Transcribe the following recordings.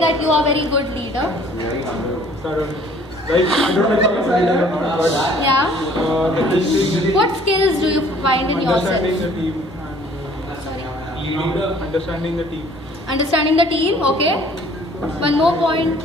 that you are very good leader. So I don't, like, I don't know if I'm a leader or not, but Yeah. uh, the key What skills do you find in yourself? understanding the team and Sorry. uh, understanding the team. Understanding the team. Okay. One more point.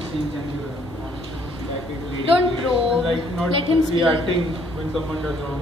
Don't probe. like not Let him speak. reacting when someone does wrong.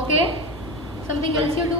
Okay. Something else you do?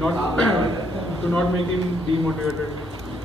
Not to not make him demotivated.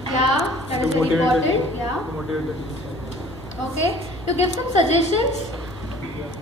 Yeah. That to is very important. Yeah. To motivate the team. Okay. You give some suggestions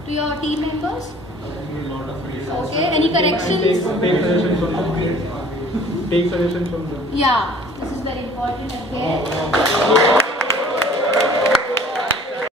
to your team members. Okay. Any take, corrections? take suggestions from them. Take suggestions from them. Yeah. This is very important again.